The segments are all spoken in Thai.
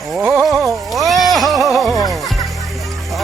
โอ้โอ้โอ้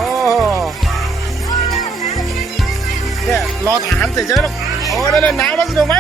เนี่ยรอฐานเสร็จใช่ไหมลูกโอ้ได้เล่นน้ำแล้วสนุกไหม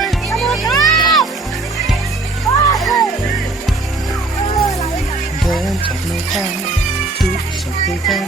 เดินจับมือกันทุกสุขด้วยกัน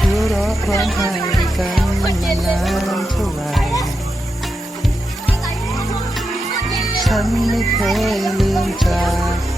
หัวเราะร้องไห้ด้วยกันมานานเท่าไหรฉันไม่เคยลืมจากใจ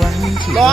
วันที่รอ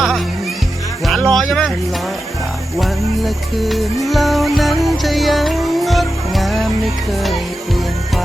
หลานรอใช่ไหมวันที่ทะเลาะวันและคืนเหล่านั้นจะยังงดงามไม่เคยเปลี่ยนไป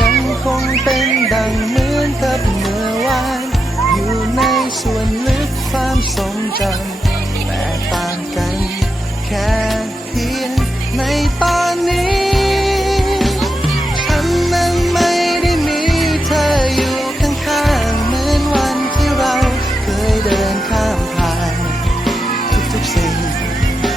ยังคงเป็นดังเหมือนกับเมื่อวาน อยู่ในส่วนลึกความทรงจำแต่ต่าง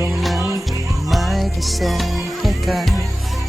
ตรงหนังจดหมายที่ส่งให้กัน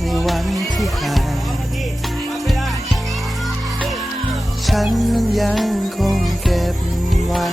ในวันที่ห่างฉันนั้นยังคงเก็บไว้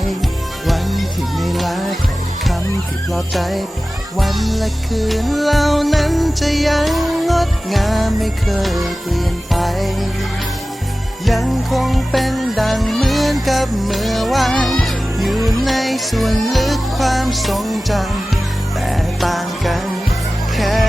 วันที่ไม่ลาถ้อยคำที่ปลอบใจ วันและคืนเหล่านั้นจะยังงดงามไม่เคยเปลี่ยนไป ยังคงเป็นดังเหมือนกับเมื่อวานอยู่ในส่วนลึกความทรงจำ แต่ต่างกัน แค่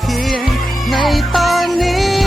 เพียงในตอนนี้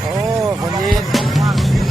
โอ้คนนี้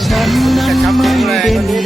ฉันนั้นไม่ได้มี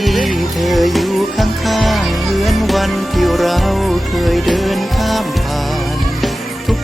เธออยู่ข้างๆเหมือนวันที่เราเคยเดินข้ามผ่าน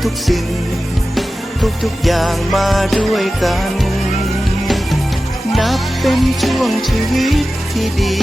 ทุกๆสิ่ง ทุกๆอย่างมาด้วยกัน เป็นช่วงชีวิตที่ดี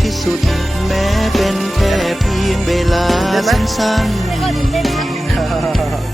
ที่สุด แม้เป็นแค่เพียงเวลาสั้นๆ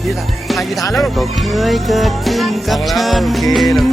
กีตาร์ถ่ายกีตาร์แล้วลูกก็เคยเกิดขึ้นกับฉันโอเคแล้ว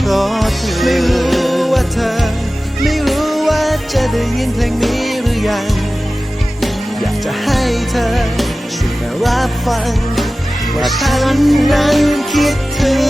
เพราะเธอไม่รู้ว่าเธอ ไม่รู้ว่าจะได้ยินเพลงนี้หรือยัง อยากจะให้เธอช่วยมารับฟัง ว่าฉันนั้นคิดถึง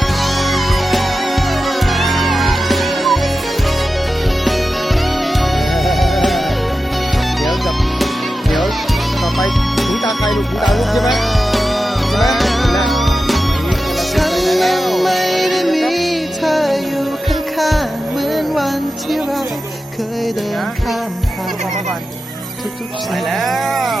ไปสิ่งแล้ว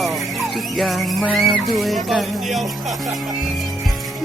ทุกอย่างมาด้วยกัน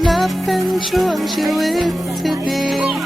นับเป็นช่วงชีวิตที่ดี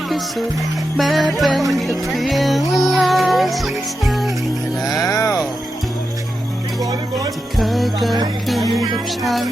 ที่สุด แม้เป็นแค่เพียงเวลาสั้นไปแล้วๆที่เคยเกิดขึ้นกับฉัน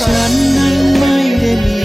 ฉันนั้นไม่ได้มี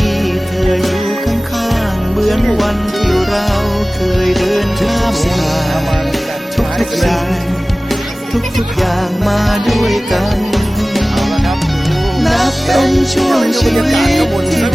เธออยู่ข้างๆเหมือนวันที่เราเคยเดินข้ามผ่านทุกๆอย่าง ทุกๆอย่างมาด้วยกัน เอาละครับนับเป็นช่วงชีวิตที่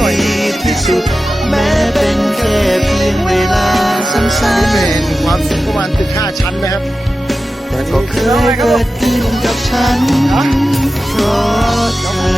ดีที่สุด แม้เป็นแค่เพียงเวลาสั้นเป็นความสูงประมาณตึกห้าชั้นนะครับๆแต่ก็เคยเกิดขึ้นกับฉันเพราะเธอ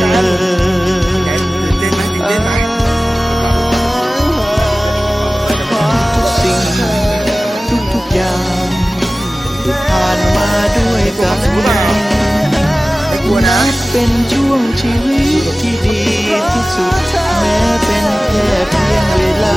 แกตื่นเต้นไหมตื่นเต้นไหม ด้วยกันไม่กลัวนะนับเป็นช่วงชีวิตที่ดีที่สุด แม้เป็นแค่เพียงเวลา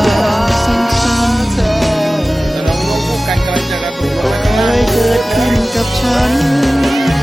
สั้นๆจะลองร่วมคู่กันกำลังจะกระตุ้นก็แล้วเคนะยเกิดขึ้นกับฉัน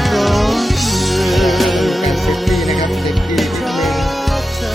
เพราะเธอเซฟตี้นะครับเซฟตี้นิดนึงเธอ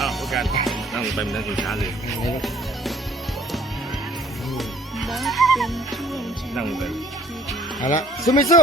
อ้าวพวกกันนั่งลงไปมันนั่งกินช้าเลย นั่งลงไปเอาละสู้ไม่สู้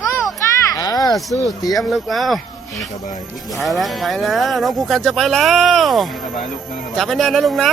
สู้ค่ะอ่าสู้เตรียมลูกเอานั่งสบายลุกไปแล้วไปแล้วน้องภูกันจะไปแล้วนั่งสบายลุกนั่งสบายจับไปแน่นนะลุงนะ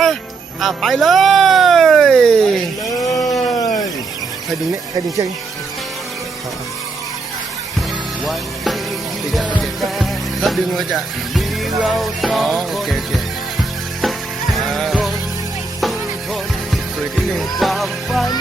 อะไปเลยเลยใครดึงเนี่ยใครดึงเชือกนี้เอาเอาดึงถ้าดึงเราจะอ๋อโอเคโอเค วยที่หนึ่งความฝัน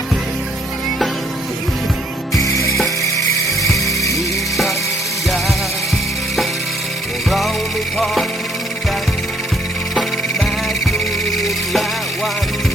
มีคำสัญญาว่าเราไม่ทอดทิ้งกันแม้คืนและวัน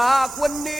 จากวันนี้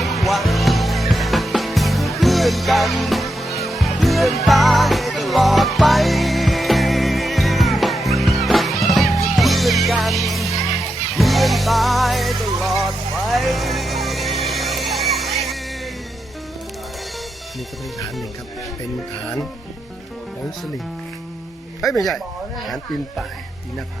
ปีนป่ายปีนหน้าผา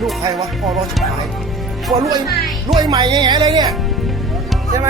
ลูกใครวะอ๋อรอชิบหายว่าลูกไอ้ลูกไอ้ใหม่ยังไงเลยเนี่ย ใช่ไหม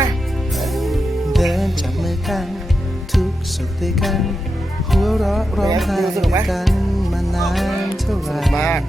เดินจับมือกัน ทุกสุขด้วยกัน หัวเราะร้องไห้ด้วยกันมานานเท่าไหร่มาก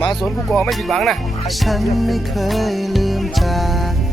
มาสวนผู้กองไม่ผิดหวังนะ ฉันไม่เคยลืมจาก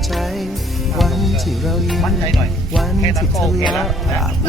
ใจวันที่เรายิ้มวันที่ทะเลาะ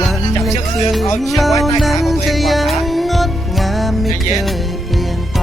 วันและคืนเหล่านั้นจะยังงดงามไม่เคยเปลี่ยนไป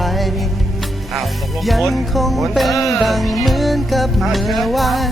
อ้าวตกลงยัคนงคงเป็นดังเหมือนกับเมื่อวาน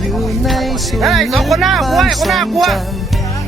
อยู่ในส่วนเฮ้ยสองคนหน้ากลัวไอ้คนหน้ากลัว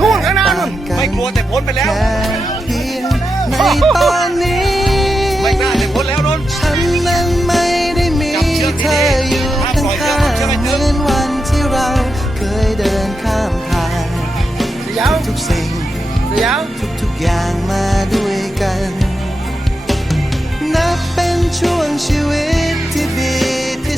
นู่นข้างหน้านู่นไม่กลัวแต่พ้นไปแล้วแค่เพียงในตอนนี้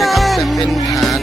นนี้นะ้ครับจะนเป็นฐาน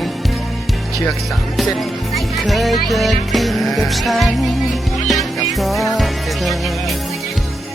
เชือกสามเส้นๆเคยเกิดขึ้นกับฉันเพราะเธอ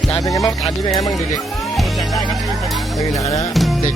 ฐานเป็นไงบ้างฐานที่เป็นไงบ้างเด็กๆไม่มีปัญหานะเด็ก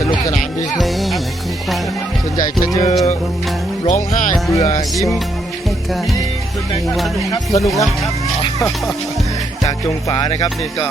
สนุกสนานดีเพลงในของขวัญส่วนใหญ่จะเจอร้องไห้เบื่อยิ้มให้กันในวันสนุกนะจากจงฝานะครับนี่ก็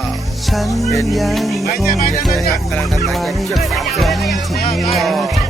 ฉันเป็นยังคงเนี่ยนะครับกำลังทำงานเชือกสามเส้นที่แล้ว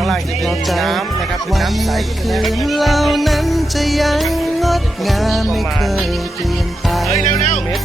ข้างล่างจะเป็นน้ำนะครับเป็นน้ำใสคืนเหล่านั้นจะยังงดงามไม่เคยเปลี่ยนไปเมตร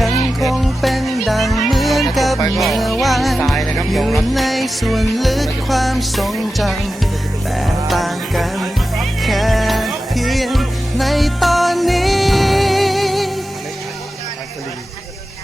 ยังคงเป็นดังเหมือนกับเมื่อวานทรายนะครับอยอมยู่รับในส่วนลึกความทรงจำแต่ต่างกันแค่เพียงในตอนนี้ทางสลิง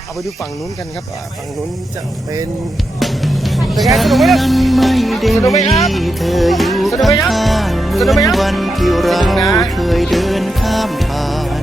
เอาไปดูฝั่งนู้นกันครับอ่าฝั่งนู้นจะเป็น เป็นไงสนุกไหมครับนั้นไม่ได้สนุกไหมครับเธออยู่สนุกไหมครับข้างเหสนุกไหมมือนครับวันที่เราเคยเดินข้ามผ่าน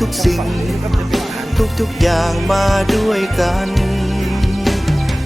ทุกๆสิ่ง ทุกๆอย่างมาด้วยกัน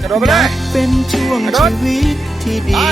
กระโดดไปเลยนับเป็นช่วงชีวิตที่ดี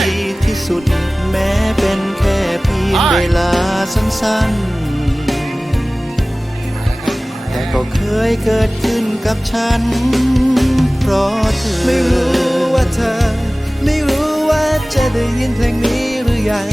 ที่สุด แม้เป็นแค่เพียงเวลาสั้นๆ แต่ก็เคยเกิดขึ้นกับฉัน เพราะเธอ ไม่รู้ว่าเธอ ไม่รู้ว่าจะได้ยินเพลงนี้หรือยัง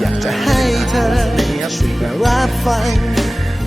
อยากจะให้เธอรับฟัง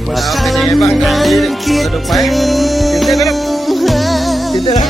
ว่าฉันนั้นคิดถึงเต้นไหมครับตื่นเต้นไหม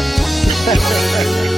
เอ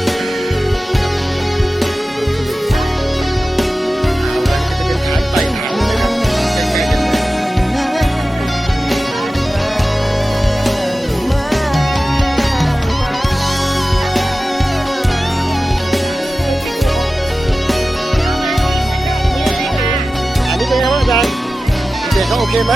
เด็กเขาโอเคไหม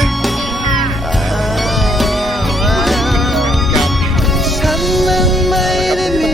ฉันนั้นไม่ได้มี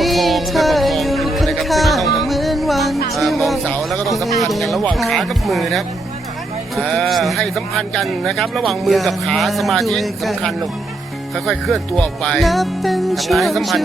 เธออยู่ข้างๆเหมือนวันอ่าที่มองเสาแล้วก็ต้องสัมพันธ์กันระหว่างขากับมือนะครับเออให้สัมพันธ์กันนะครับ ระหว่างมือกับขาสมาธิสำคัญลูกค่อยๆเคลื่อนตัวออกไป นับเป็นช่วงชี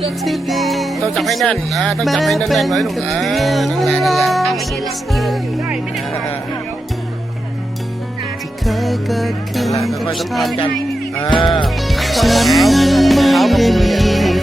วิตที่ดีต้องจับให้แน่นอ่าต้องจับให้แน่นๆไว้ลูกอ่านั่นแหละนั่นแหละอ่าที่เคยเกิดขึ้นแล้วกับค่อยๆสัมฉั พันนธ์กันอ่าฉันนั้นไม่ได้มี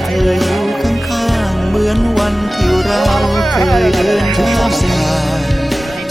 เธออยู่ข้างๆเหมือนวันที่เราเคยเดินข้ามผ่าน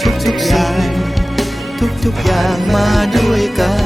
ทุกๆสิ่งทุกๆอย่างมาด้วยกัน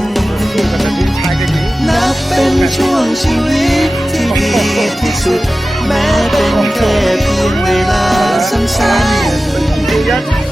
คู่กันแบบนี้ชายกับหญิงนับเป็นช่วงชีวิตที่ดีที่สุด แม้เป็นแค่เพียงเวลาสั้นๆดีครับแต่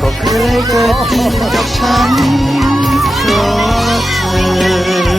ก็เคยเกิดขึ้นกับฉันเพราะเธอ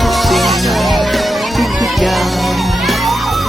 ทุกสิ่งทุกๆอย่าง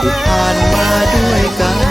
ที่ผ่านมาด้วยกัน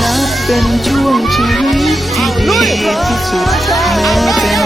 นับเป็นช่วงชีวิตที่ดีที่สุดแม้เป็น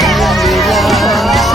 แค่เพียงเวลา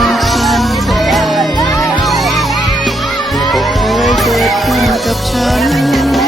ยเกิดขึ้นกับฉัน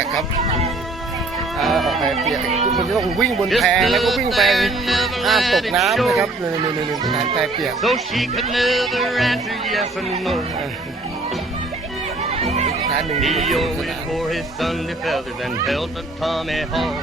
ยกครับอ่าแพเปียกทุกคนจะต้องวิ่งบนแพแล้วก็วิ่งไปห้ามตกน้ำนะครับนี่นี่นี่ฐานแพเปียก Though she could never answer yes or no. ฐานหนึ่ง He always wore his Sunday feathers and felt a Tommy Hall.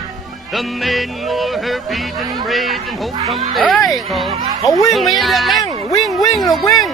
The maiden wore her beads and braids and hoped someday Hey! he'd call. เขาวิ่งไม่ใช่เด็กนั่ง วิ่งวิ่งหรือวิ่ง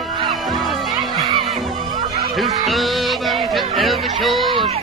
Too stubborn to ever show a sign.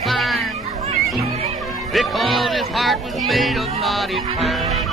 because his heart was made of knotty pine.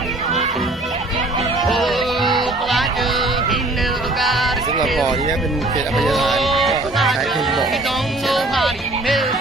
Oh, Elijah, he never got a ซึ่งเราบ่อนี้เป็นเขตอภัยทานก็ใช้เป็นบ่อ He don't know how to milk.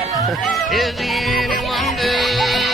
Is he any wonder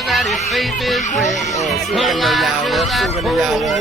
that his face is red? โอ้สู้กันยาวๆนะสู้กันยาวๆเลย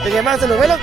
เป็นไงบ้างสนุกไหมลูก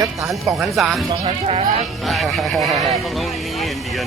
ครับฐานป่องหันษาป่องหันษา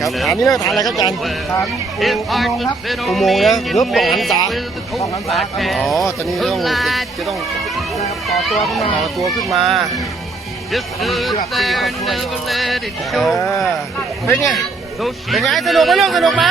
ครับฐานนี้เราฐานอะไรครับอาจารย์อุโมงค์นะเรือป่องหันษาป่องหันษาอ๋อตอนนี้ต้องจะต้องต่อตัวขึ้นมาต่อตัวขึ้นมา Just stood there and never let it เอ show. อเป็นไง So she เป็นไงสนุกไหมลูกสนุกไหม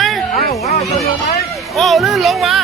โอ้ลื่นลงมา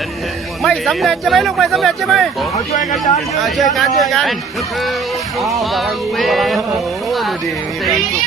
And then one ไม่สำเร็จใช่ไหมลูกไม่สำเร็จใช่ไหมเอาช่วยกันจันอ่าช่วยกันช่วยกัน And the girls so far away โอ้โหดูดิมีความสุข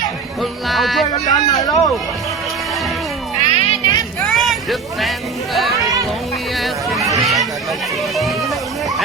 เอาช่วยกันดันหน่อยลูก Just stand there as lonely as can be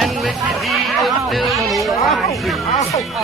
And wishes he was still alive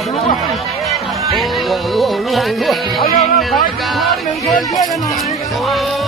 ล่วงล่วงล่วงล่วงเอาเร็วๆขอขอหนึ่งคนช่วยกันหน่อย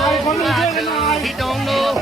เอาคนหนึ่งช่วยกันหน่อย He don't know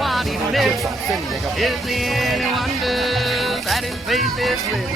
what he missed เส้นเลยครับ Is there any wonder that his face is red?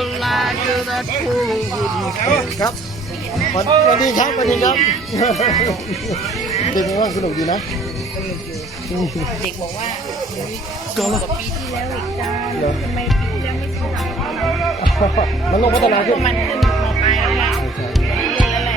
Elijah, that poor old wooden ครับวันวันดีครับวันดีครับเป็นไงบ้างสนุกดีนะเด็กบอกว่าอุ๊ยสนุกกว่าปีที่แล้วอีกจ้าทำไมปีที่แล้วไม่สนุกมันต้องพัฒนาขึ้นมันขึ้นมปลายแล้วแหละเรียนแล้วแหละ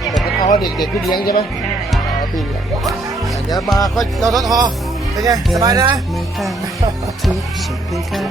แต่เป็นเอาเด็กๆพี่เลี้ยงใช่ไหมอ๋อพี่เลี้ยงเดี๋ยวมาก็เราททเป็นไงสบายนะไม่กันทุกสุขด้วยกัน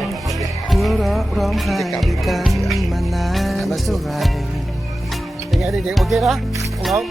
หัวเราะร้องไห้ด้วยกันมานานเท่าไหรเป็นไงเด็กๆโอเคนะน้อง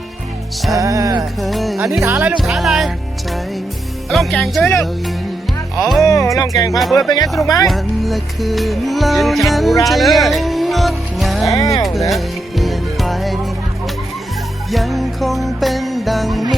ฉันไม่เคยอันนี้ฐานอะไรลูกฐานอะไรใจล่องแก่งใช่ไหมลูกโอ้ล่องแก่งพาเพลินเป็นไงสนุกไหมวันและคืนเหล่าเย็นฉ่ำนั้นอุราจะเลยยังงดงามไม่เคอ้าวยเปลี่ยนไปยังคงเป็นดังเหมื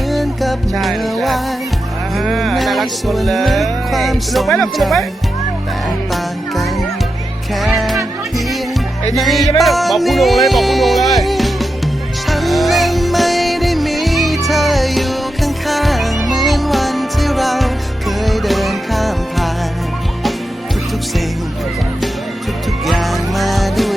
อนกับ ใช่เมื่อวานใช่อยู่ในน่ารักทุกส่ควนเลยลึกความสนุรกไหมลูกสนุกไหมจแตกต่างกันแค่เพียงไอ้ทีวีใช่ไหมลูกบอกคุณโหนงเลยบอกคุณโหนงเลย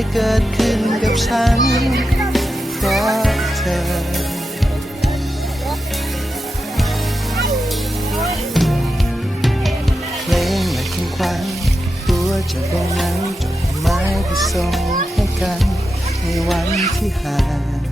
ยเกิดขึ้นกับฉัน เพราะเธอ เพลงและคำขวัญตัวจากตรงนั้นจดหมายที่ส่งให้กัน ในวันที่ห่าง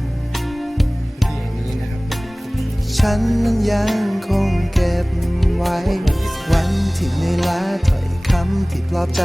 ฉันนั้นยังคงเก็บไว้ วันที่ในลาถอยำที่ปลอบใจ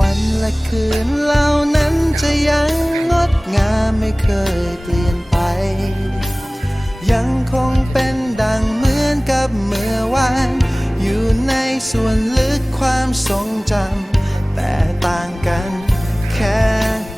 วันและคืนเหล่านั้นจะยังงดงามไม่เคยเปลี่ยนไป ยังคงเป็นดังเหมือนกับเมื่อวาน อยู่ในส่วนลึกความทรงจำแต่ต่างกันแค่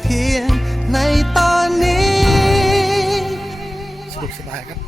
เพียงในตอนนี้สนุกสบายครับ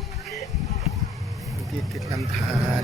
ที่ติดลำธาร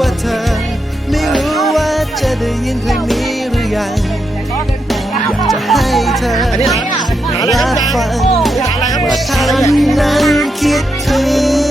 ว่าเธอ ไม่รู้ว่าจะได้ยินเพลงนี้หรือยังอยากจะให้เธออันรับฟังว่าฉันนั้นคิดถึง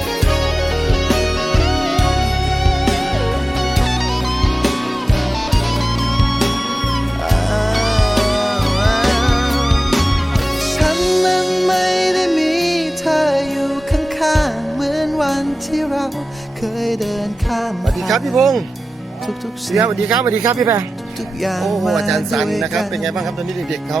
สวัสดีครับสวัสดีครับสวัสดีครับพี่แพรทุกอย่างโอ้โหมาอาจารย์สันด้วยนะครับกัเป็นไงบ้างครับตอนนี้เด็กๆเขา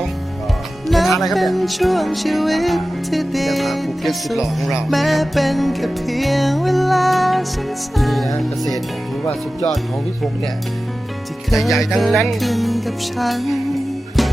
นับเป็นอะไรครับเนี่ยเป็นช่วงชีวิตที่ดีเดี๋ยวพาผมเก็บที่สุสุดดหล่อของเราแม้เป็นแค่เพียงเวลาสั้นี่นนะเกษตรถือว่าสุดยอดของพี่พงศ์เนี่ยๆที่เคยใหญ่ๆทั้งนั้นเกิดขึ้นกับฉัน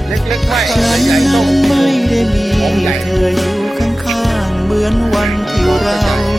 เล็กๆไม่ฉันใหญ่ๆนั้ต้นมไม่ได้มีของใหญ่เธออยู่ข้างๆเหมือนวันที่เรา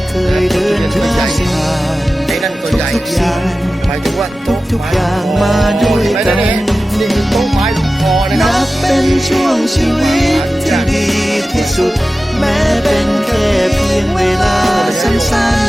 เคยเดินทางไอ้ นั่นก็ใหญ่ทุกอย่างหมายถึงว่าโต๊ะทุกอย่างมาด้วยกันนี่คือโต๊ะไม้พอนะคนัรับเป็นช่วงชีวิตที่ดีที่สุด แม้เป็นแค่เพียงเวลาสั้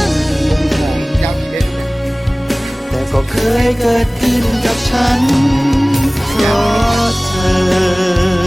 นๆแต่ก็เคยเกิดขึ้นกับฉันเพราะเธอ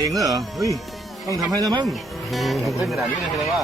เองเลยเหรอ เฮ้ย ต้องทำให้แล้วมั้งเล่นขนาดนี้เลยแสดงว่า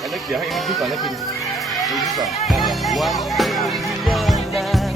อันนี้เดี๋ยวให้คิดก่อนนะพินดูคิดก่อนวันที่เดินนาน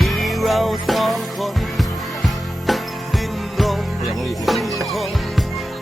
มีเราสองคนดิ้นรนอย่างนี้ทน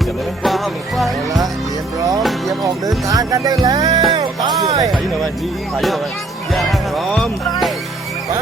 เดี๋ยวไม่ต้องความฝันเอาละเตรียมพร้อมเตรียมออกเดินทางกันได้แล้วไปขายยืนหน่อยไปขายยืนหน่อยไป พร้อมไปพิ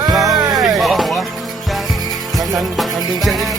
นขอหัวทำทำทำดึงเชือกนิด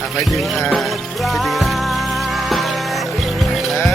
อะไปดึงอ่าไปดึงนะ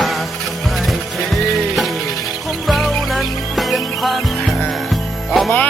อ่าโอเคของเรานั้นเปลี่ยนพันอ่าเอามา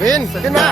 วินขึ้นมา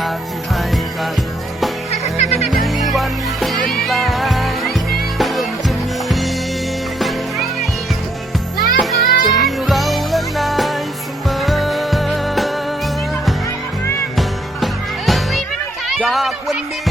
จากวันนี้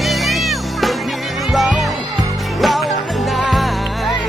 จะมีเรา เราและนาย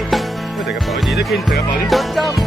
เม่อแต่กระเป๋าดีจะขึ้นเส่กระเป๋าดี จดจำ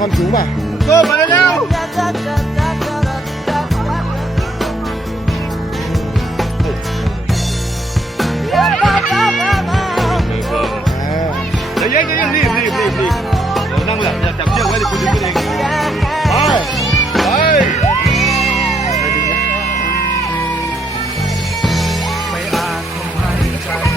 ความสูงป่ะ โก้มาแล้ว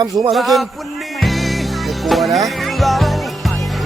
ความสูงป่ะน้องกินไม่กลัวนะเรา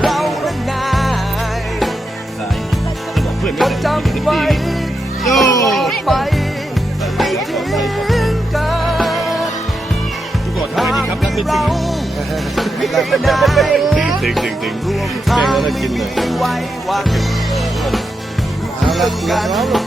เราและนจดจำไว้โย่ตลอดไปไม่ทิ้งกันทุกคนทำให้ดีครับแล้วไม่เราถึงไม่ได้ถึงถึงถึงทาแม่งแล้วกินเลยเอาละเตรียมพร้อมลูก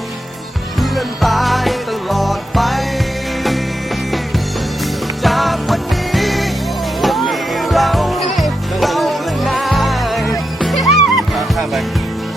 เพื่อนตายตลอดไปจากวันนี้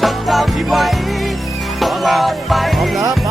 ทำตามที่ไหวตลอดไปพร้อมนะไป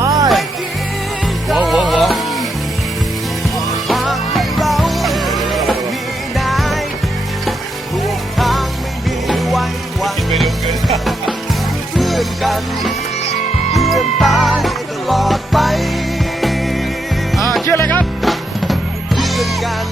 หัวหัวหัวกันเพื่อนตายตลอดไปอ่าชื่ออะไรครับเพื่อนกัน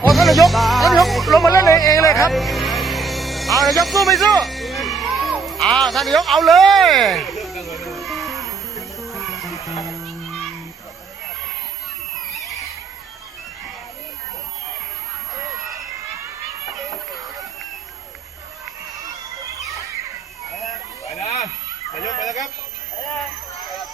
โอ้ท่านนายกท่านนายกลงมาเล่นเองเลยครับเอานายกสู้ไปสู้ อ้าวท่านนายกเอาเลย